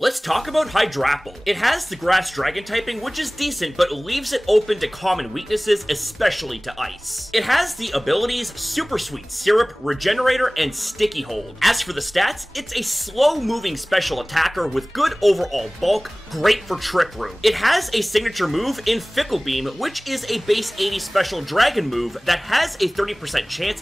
Let's talk about Hydrapple. It has the grass dragon typing, which is decent, but leaves it open to common weaknesses, especially to ice. It has the abilities Supersweet, Syrup, Regenerator, and Sticky Hold. As for the stats, it's a slow-moving special attacker with good overall bulk, great for Trick Room. It has a signature move in Fickle Beam, which is a base 80 special dragon move that has a 30% chance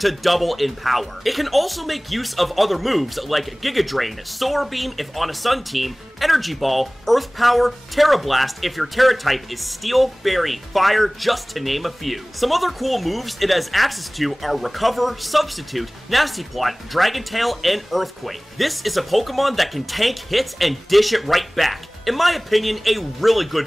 to double in power. It can also make use of other moves like Giga Drain, Solar Beam if on a Sun team, Energy Ball, Earth Power, Tera Blast if your Tera type is Steel, Fairy, Fire, just to name a few. Some other cool moves it has access to are Recover, Substitute, Nasty Plot, Dragon Tail, and Earthquake. This is a Pokemon that can tank hits and dish it right back. In my opinion, a really good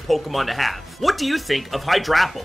Pokemon to have. What do you think of Hydrapple?